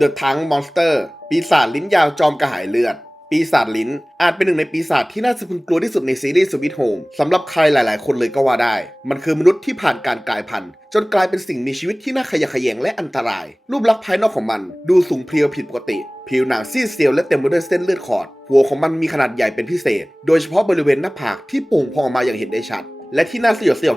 The Tank Monster ปีศาจลิ้นยาวจอมกระหายเลือด ปีศาจลิ้น อาจเป็นหนึ่งในปีศาจที่น่าสะพรึงกลัวที่สุดในซีรีส์สวิตโฮมสำหรับใครหลาย ๆ คนเลยก็ว่าได้ มันคือมนุษย์ที่ผ่านการกลายพันธุ์ จนกลายเป็นสิ่งมีชีวิตที่น่าขยะแขยงและอันตราย รูปลักษณ์ภายนอกของมัน ดูสูงเพรียวผิดปกติ ผิวหนังซีดเซียวและเต็มไปด้วยเส้นเลือดขอด หัวของมันมีขนาดใหญ่เป็นพิเศษ โดยเฉพาะบริเวณหน้าผากที่โป่งพองออกมาอย่างเห็นได้ชัด และที่น่าสยดสยอง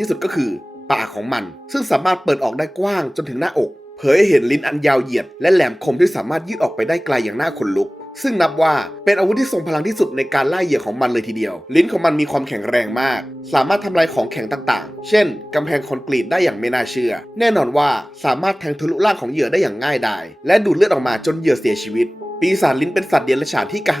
ที่สุดก็คือปากของมัน ซึ่งสามารถเปิดออกได้กว้างจนถึงหน้าอก เผยให้เห็นลิ้นอันยาวเหยียด และแหลมคมที่สามารถยืดออกไปได้ไกลอย่างน่าขนลุก ซึ่งนับว่าเป็นอาวุธที่ทรงพลังที่สุดในการล่าเหยื่อของมันเลยทีเดียว ลิ้นของมันมีความแข็งแรงมาก สามารถทำลายของแข็งต่างๆ เช่นกำแพงคอนกรีตได้อย่างไม่น่าเชื่อ แน่นอนว่าสามารถแทงทะลุร่างของเหยื่อได้อย่างง่ายดายและดูดเลือดออกมาจนเหยื่อเสียชีวิตปีศาจลิ้นเป็นสัตว์เดรัจฉานที่กระห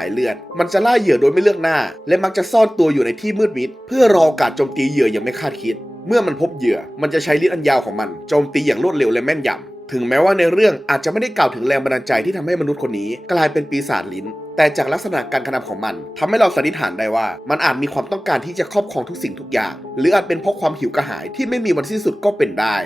ายเลือด มันจะล่าเหยื่อโดยไม่เลือกหน้า และมักจะซ่อนตัวอยู่ในที่มืดมิด เพื่อรอโอกาสโจมตีเหยื่ออย่างไม่คาดคิด เมื่อมันพบเหยื่อ มันจะใช้ลิ้นอันยาวของมันโจมตีอย่างรวดเร็วและแม่นยำ ถึงแม้ว่าในเรื่องอาจจะไม่ได้กล่าวถึงแรงบันดาลใจที่ทำให้มนุษย์คนนี้ กลายเป็นปีศาจลิ้น แต่จากลักษณะการกระทำของมันทำให้เราสันนิษฐานได้ว่า มันอาจมีความต้องการที่จะครอบครองทุกสิ่งทุกอย่าง หรืออาจเป็นเพราะความหิวกระหายที่ไม่มีวันสิ้นสุดก็เป็นได้